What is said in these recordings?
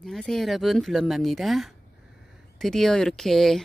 안녕하세요 여러분. 블럼마입니다. 드디어 이렇게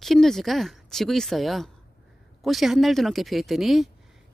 킨누즈가 지고 있어요. 꽃이 한 날도 넘게 피어있더니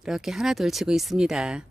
이렇게 하나둘 지고 있습니다.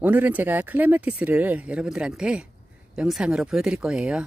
오늘은 제가 클레마티스를 여러분들한테 영상으로 보여드릴 거예요.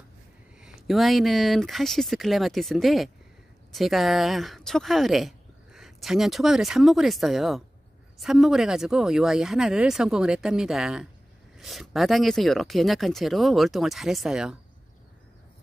이 아이는 카시스 클레마티스인데 제가 초가을에 작년 초가을에 삽목을 했어요. 삽목을 해가지고 이 아이 하나를 성공을 했답니다 마당에서 이렇게 연약한 채로 월동을 잘했어요.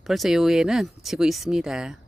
벌써 요 위에는 지고 있습니다.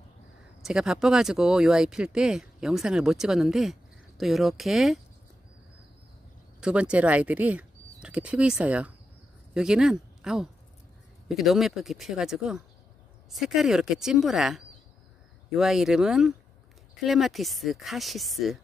제가 바빠가지고 요 아이 필 때 영상을 못 찍었는데 또 이렇게 두 번째로 아이들이 이렇게 피고 있어요. 여기는 아우 여기 너무 예쁘게 피어가지고 색깔이 이렇게 찐보라 요 아이 이름은 클레마티스 카시스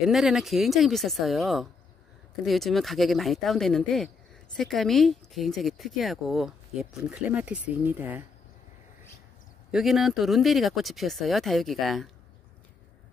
옛날에는 굉장히 비쌌어요. 근데 요즘은 가격이 많이 다운됐는데 색감이 굉장히 특이하고 예쁜 클레마티스입니다. 여기는 또 룬데리가 꽃이 피었어요. 다육이가.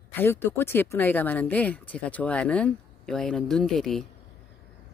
다육도 꽃이 예쁜 아이가 많은데 제가 좋아하는 이 아이는 눈데리.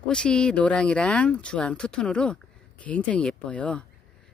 꽃이 노랑이랑 주황 투톤으로 굉장히 예뻐요.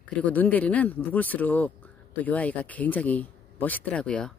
그리고 눈데리는 묵을수록 또 이 아이가 굉장히 멋있더라고요.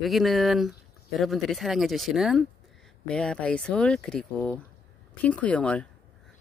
여기는 여러분들이 사랑해 주시는 메아바이솔 그리고 핑크용을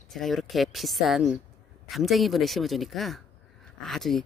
제가 이렇게 비싼 담쟁이 분에 심어주니까 아주 이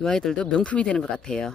아이들도 명품이 되는 것 같아요.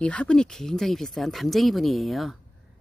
이 화분이 굉장히 비싼 담쟁이 분이에요.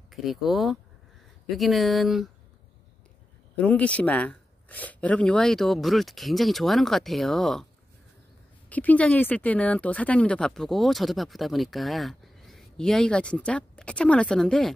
그리고 여기는 롱기시마 여러분 이 아이도 물을 굉장히 좋아하는 것 같아요. 키핑장에 있을 때는 또 사장님도 바쁘고 저도 바쁘다 보니까 이 아이가 진짜 빼짝 많았었는데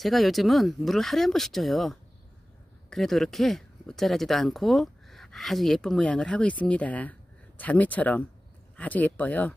제가 요즘은 물을 하루에 한 번씩 줘요. 그래도 이렇게 못자라지도 않고 아주 예쁜 모양을 하고 있습니다. 장미처럼 아주 예뻐요.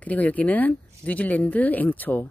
그리고 여기는 뉴질랜드 앵초.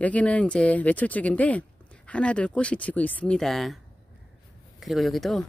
여기는 이제 외출죽인데 하나둘 꽃이 지고 있습니다. 그리고 여기도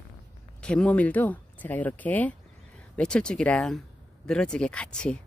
갯모밀도 제가 이렇게 외출죽이랑 늘어지게 같이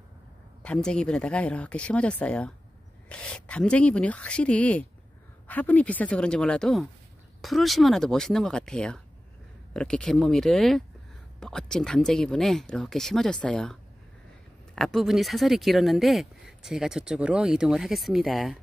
담쟁이 분에다가 이렇게 심어줬어요. 담쟁이 분이 확실히 화분이 비싸서 그런지 몰라도 풀을 심어놔도 멋있는 것 같아요. 이렇게 갯모미를 멋진 담쟁이분에 이렇게 심어줬어요. 앞부분이 사설이 길었는데 제가 저쪽으로 이동을 하겠습니다.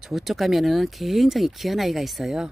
저쪽 가면은 굉장히 귀한 아이가 있어요.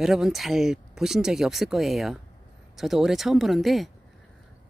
여러분 잘 보신 적이 없을 거예요. 저도 올해 처음 보는데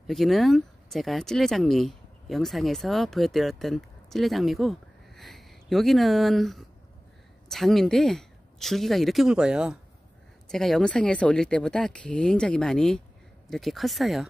여기는 제가 찔레장미 영상에서 보여드렸던 찔레장미고 여기는 장미인데 줄기가 이렇게 굵어요. 제가 영상에서 올릴 때보다 굉장히 많이 이렇게 컸어요.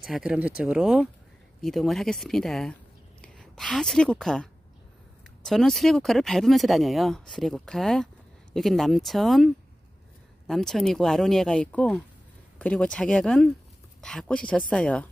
자 그럼 저쪽으로 이동을 하겠습니다. 다 수레국화. 저는 수레국화를 밟으면서 다녀요. 수레국화. 여긴 남천. 남천이고 아로니아가 있고 그리고 작약은 다 꽃이 졌어요.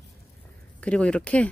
그리고 이렇게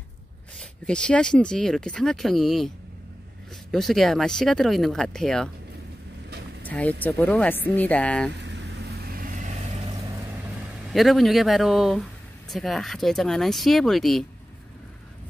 이게 씨앗인지 이렇게 삼각형이 요 속에 아마 씨가 들어있는 것 같아요. 자 이쪽으로 왔습니다. 여러분 이게 바로 제가 아주 애정하는 시에볼디.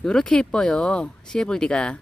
요렇게 예뻐요 시에볼디가.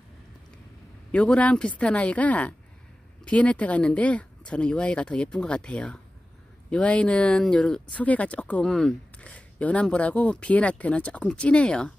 요거랑 비슷한 아이가 비에네테가 있는데 저는 요 아이가 더 예쁜 것 같아요. 요 아이는 요 소개가 조금 연한 보라고 비에나테는 조금 진해요.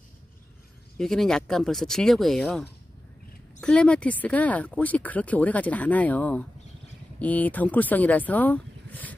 여기는 약간 벌써 질려고 해요. 클레마티스가 꽃이 그렇게 오래 가진 않아요 이 덩쿨성이라서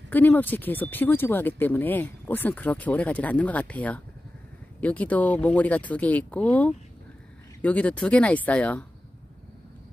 끊임없이 계속 피고 지고 하기 때문에 꽃은 그렇게 오래 가지 않는 것 같아요. 여기도 몽오리가 두 개 있고 여기도 두 개나 있어요.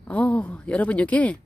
어 여러분 이게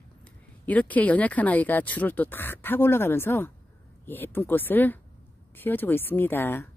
이렇게 연약한 아이가 줄을 또 탁 타고 올라가면서 예쁜 꽃을 피워주고 있습니다.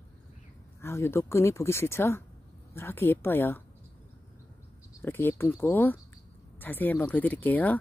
아우 요 노끈이 보기 싫죠? 이렇게 예뻐요. 이렇게 예쁜 꽃 자세히 한번 보여드릴게요.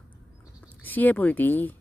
시에볼디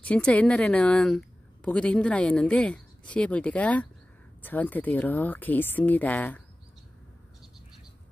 진짜 옛날에는 보기도 힘든 아이였는데 시에볼디가 저한테도 이렇게 있습니다.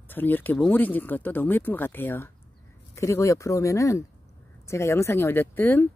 저는 이렇게 몽우리진 것도 너무 예쁜 것 같아요. 그리고 옆으로 오면은 제가 영상에 올렸던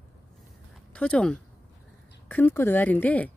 토종 큰꽃 의알인데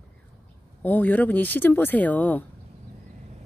어 여러분 이씨좀 보세요.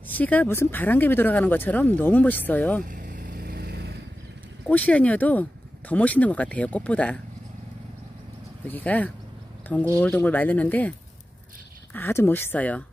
씨가 무슨 바람개비 돌아가는 것처럼 너무 멋있어요. 꽃이 아니어도 더 멋있는 것 같아요. 꽃보다. 여기가 동글동글 말렸는데 아주 멋있어요.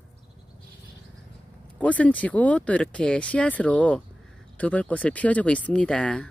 꽃은 지고 또 이렇게 씨앗으로 두벌꽃을 피워주고 있습니다.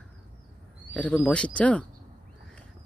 여러분 멋있죠?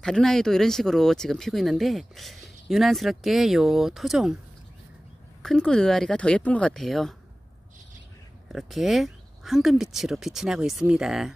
다른 아이도 이런 식으로 지금 피고 있는데 유난스럽게 요 토종 큰 꽃 의아리가 더 예쁜 것 같아요. 이렇게 황금빛으로 빛이 나고 있습니다.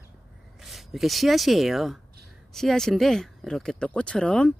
이게 씨앗이에요. 씨앗인데 이렇게 또 꽃처럼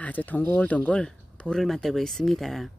아주 동글동글 볼을 만들고 있습니다.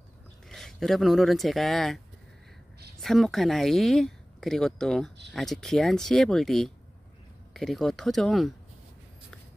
여러분 오늘은 제가 삽목한 아이 그리고 또 아주 귀한 시에볼디 그리고 토종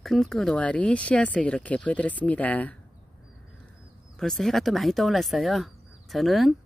큰끝 노아리 씨앗을 이렇게 보여드렸습니다. 벌써 해가 또 많이 떠올랐어요. 저는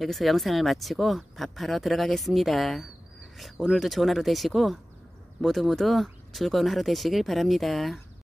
여기서 영상을 마치고 밥하러 들어가겠습니다. 오늘도 좋은 하루 되시고 모두 모두 즐거운 하루 되시길 바랍니다.